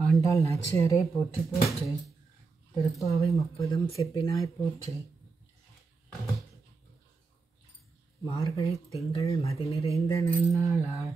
ஆண்டாள் நாச்சியாரே போற்றி போற்றி. திருப்பாவை முப்பதும் செப்பினாய் போற்றி. மார்கழி திங்கள் மதி நிறைந்த நன்னாளாள்.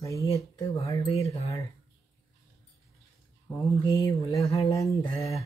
வையத்து வாழ்வீர்கள். ஓங்கி உலகளந்த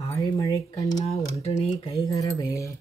ஆழிமழைக்கண்ணா ஒன்றினை நீ கைகரவேல்.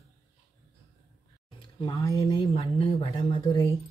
மாயனை மண்ணு வடமதுரை.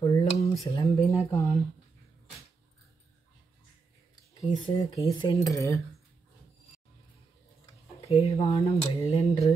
புல்லும் சிலம்பினகான். கீசு கீசென்று கீழ்வானம் வெள்ளென்று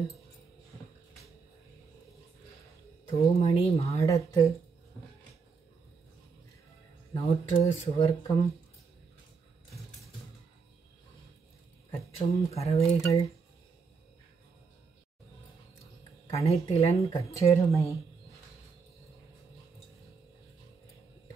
தூமணி மாடத்து நோற்று சுவர்க்கம் கற்றும் கறவைகள் கனைத்திலன் கற்றெருமை.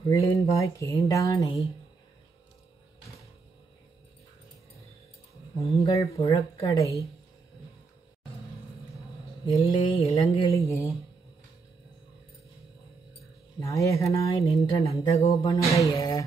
புள்ளின்வாய் கேண்டானை உங்கள் புழக்கடை. எல்லே இளங்கிளியே. நாயகனாய் நின்ற நந்தகோபனுடைய.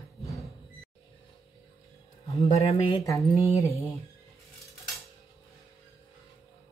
அம்பரமே தண்ணீரே.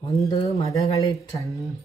ஒந்து மதகளிற்றன்.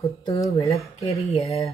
குத்து விளக்கெரிய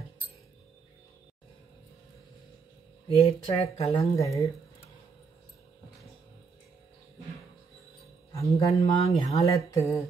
ஏற்ற கலங்கள். அங்கன்மா ஞாலத்து.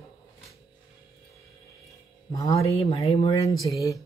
மாறி மழைமுழஞ்சில்.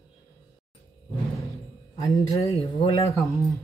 அன்று இவ்வுலகம்.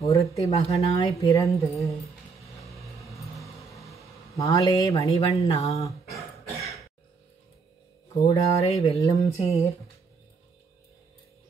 ஒருத்தி மகனாய் பிறந்து. மாலே மணிவண்ணா. கூடாரை வெல்லும் சீர்.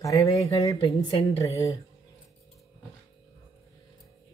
பறவைகள் பின் சென்று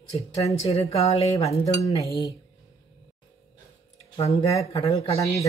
சிற்றஞ்சிறு காலை வந்துன்னை வங்க கடல் கடந்த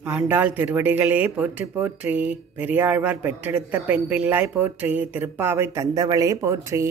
ஆண்டாள் திருவடிகளே போற்றி போற்றி பெரியாழ்வார் பெற்றெடுத்த பெண் பிள்ளாய் போற்றி திருப்பாவை தந்தவளே போற்றி